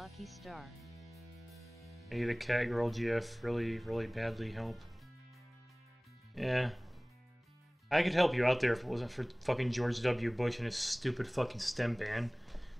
lucky star. I need a cat girl GF really, really badly help. Yeah. I could help you out there if it wasn't for fucking George W. Bush and his stupid fucking STEM ban.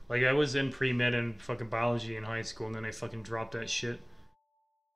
Like, I was in pre-med and fucking biology in high school, and then I fucking dropped that shit.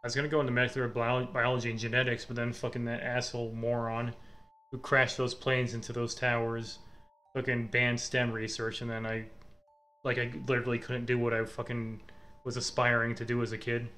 I was gonna go into molecular bio- biology and genetics, but then fucking that asshole moron who crashed those planes into those towers fucking banned STEM research, and then I, like, I literally couldn't do what I fucking was aspiring to do as a kid.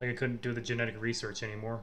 Like, I couldn't do the genetic research anymore.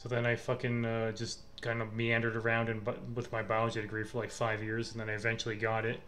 So then I fucking uh, just kind of meandered around and with my biology degree for like five years, and then I eventually got it.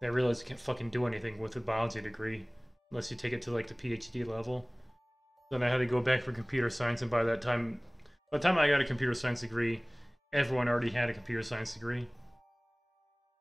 And I realized I can't fucking do anything with a biology degree unless you take it to like the PhD level. Then I had to go back for computer science, and by that time, by the time I got a computer science degree, everyone already had a computer science degree.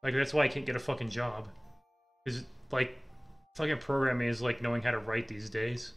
Like that's why I can't get a fucking job. Cause like, fucking programming is like knowing how to write these days.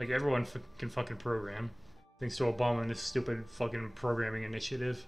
Like everyone can fucking program, thanks to Obama and this stupid fucking programming initiative.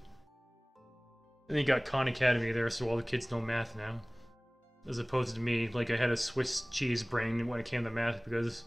And you got Khan Academy there, so all the kids know math now. As opposed to me, like I had a Swiss cheese brain when it came to math because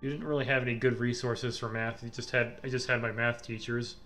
you didn't really have any good resources for math. You just had I just had my math teachers,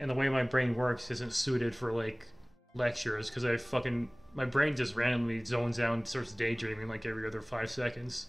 and the way my brain works isn't suited for like lectures because I fucking my brain just randomly zones out and starts daydreaming like every other five seconds.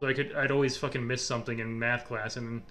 So I could I'd always fucking miss something in math class, and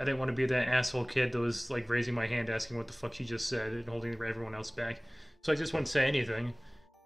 I didn't want to be that asshole kid that was like raising my hand asking what the fuck she just said and holding everyone else back. So I just wouldn't say anything.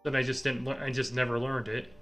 Then I just didn't. I just never learned it,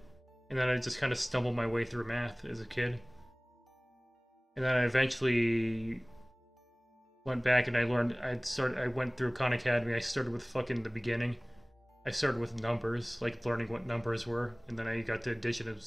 and then I just kind of stumbled my way through math as a kid. And then I eventually went back and I learned. I started. I went through Khan Academy. I started with fucking the beginning. I started with numbers, like learning what numbers were, and then I got to addition and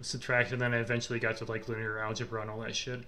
subtraction. And then I eventually got to like linear algebra and all that shit.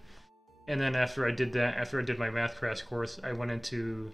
And then after I did that, after I did my math crash course, I went into.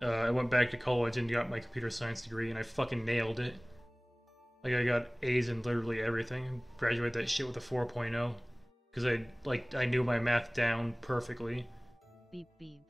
Uh, I went back to college and got my computer science degree, and I fucking nailed it. Like I got A's in literally everything. Graduated that shit with a 4.0 because I like I knew my math down perfectly. Beep beep.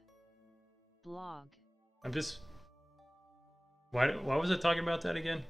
Blog. I'm just. Why? Why was I talking about that again?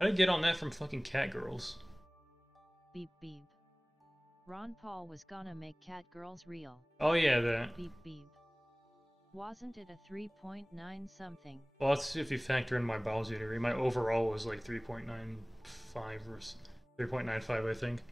How did I get on that from fucking cat girls? Beep beep. Ron Paul was gonna make cat girls real. Oh yeah, that. Beep beep. Wasn't it a 3.9 something? Well, that's if you factor in my biology degree. My overall was like 3.95 or 3.95, I think.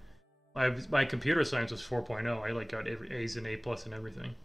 My my computer science was 4.0. I like got every A's and A plus and everything.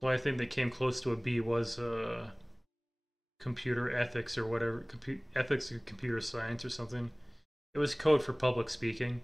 So I think that came close to a B was uh, computer ethics or whatever, compu- ethics of computer science or something. It was code for public speaking.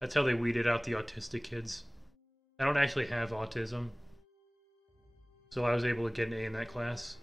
That's how they weeded out the autistic kids. I don't actually have autism, so I was able to get an A in that class.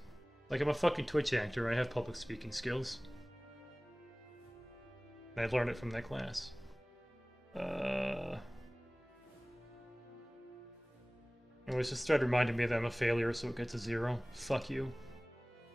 Like I'm a fucking Twitch actor. I have public speaking skills. And I learned it from that class. Uh. Anyways, just started reminding me that I'm a failure, so it gets a zero. Fuck you.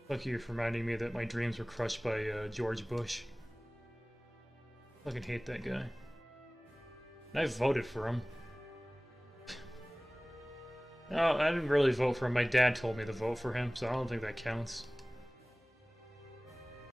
Fuck you for reminding me that my dreams were crushed by uh, George Bush. Fucking hate that guy. And I voted for him. no, I didn't really vote for him. My dad told me to vote for him, so I don't think that counts.